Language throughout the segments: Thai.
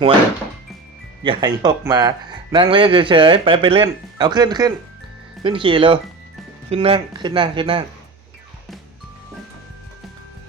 หัวอย่ายกมา นั่งเล่นเฉยๆไปไปเล่น เอาขึ้นขึ้น ขึ้นขี่เร็ว ขึ้นนั่ง ขึ้นนั่ง ขึ้นนั่ง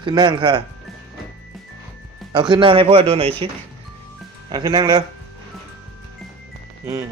ขึ้นนั่งค่ะ เอาขึ้นนั่งให้พ่อดูหน่อยชิเอาขึ้นนั่งเร็ว อืม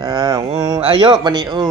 อ้าวอายกมานี่อู้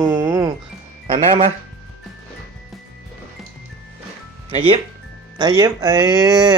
หันหน้ามาอายิ้มอายิ้มเอ้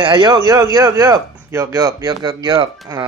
อายกโยกโยกโยก โยกโยกโยกโยกโยกอ๋อ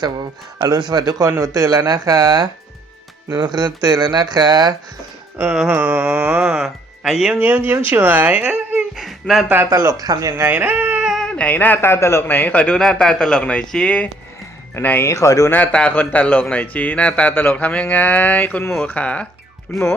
จะอรุณสวัสดิ์ทุกคนหนูตื่นแล้วนะคะ หนูคือตื่นแล้วนะคะโอ้โหอายิ้มยิ้มยิ้มสวยเอ้ยหน้าตาตลกทำยังไงนะ ไหนหน้าตาตลกไหน ขอดูหน้าตาตลกหน่อยชิไหนขอดูหน้าตาคนตลกหน่อยชิหน้าตาตลกทำยังไง คุณหมูขาคุณหมู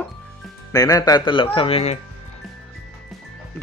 ไหนหน้าตาตลกทำยังไง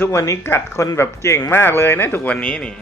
ทุกวันนี้กัดคนแบบเก่งมากเลยนะทุกวันนี้นี่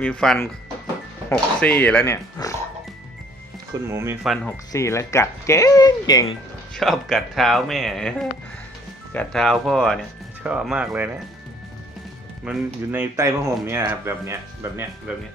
มีฟันหกซี่แล้วเนี่ย คุณหมูมีฟันหกซี่แล้วกัดเก่งเก่งชอบกัดเท้าแม่ กัดเท้าพ่อเนี่ย ชอบมากเลยนะ มันอยู่ในใต้ผ้าห่มเนี่ยครับแบบเนี้ยแบบเนี้ยแบบเนี้ย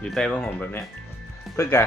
อยู่ใต้ผ้าห่มแบบเนี้ยเพื่อกะ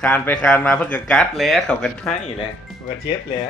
คานไปคานมาเพื่อกะกัดแล้วเขากันให้เลยเขากันเช็ดเลย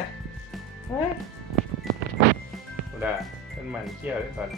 กูได้เป็นมันเขี้ยวด้วยก่อน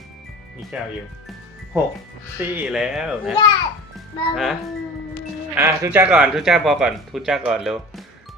มีแก้วอยู่ หกซี่แล้วนะฮะอะทุจ้าก่อนทุจ้าพอก่อนทุจ้าก่อนเร็ว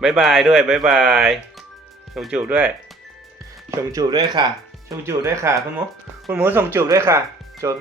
บายบายด้วยบายบายชมจูบด้วยชมจูบด้วยค่ะชมจูบด้วยค่ะคุณหมูคุณหมูส่งจูบด้วยค่ะชม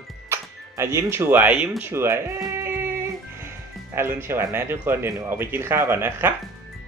อะยิ้มฉวยยิ้มฉวยเอ้ยอารุณสวัสดิ์นะทุกคนเดี๋ยวหนูออกไปกินข้าวก่อนนะคะ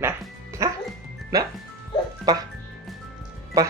นะคะนะไปะปะ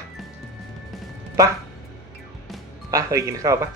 ปะปะไปกินข้าวปะ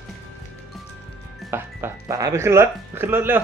ปะปะปะไปขึ้นรถขึ้นรถเร็ว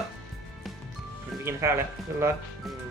ไปกินข้าวแล้วขึ้นรถอืม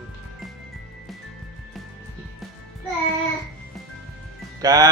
กา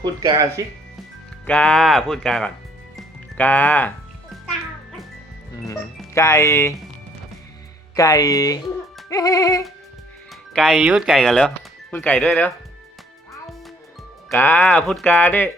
พูดกาสิกาพูดกาก่อนกาอืมไก่ไก่ ไก่พูดไก่กันแล้วพูดไก่ด้วยแล้วกาพูดกาด้วย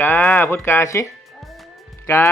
กาพูดกาสิกา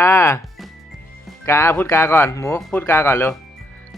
กาพูดกาก่อนหมูพูดกาก่อนเร็ว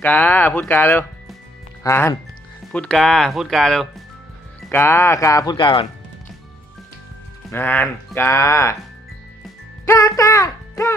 กาพูดกาเร็วฮานพูดกาพูดกาเร็วกากาพูดกาก่อนนานกากากากา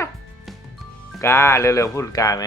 กาเร็วๆพูดกาไหม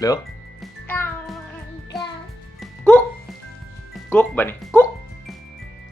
เร็วกุ๊กกุ๊กบัดนี้กุ๊ก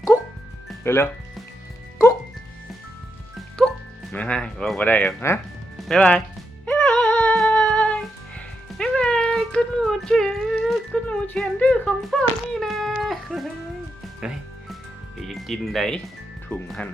กุ๊กเร็วๆกุ๊กกุ๊กไม่ให้ว่าบ่ได้หรอกฮะบ๊ายบายบ๊ายบาย ก็หนูเชื่อคุณหนูเชียนดื้อของพ่อนี่นะเฮ้ยเดี๋ยวจะกินไหนถุงหั่น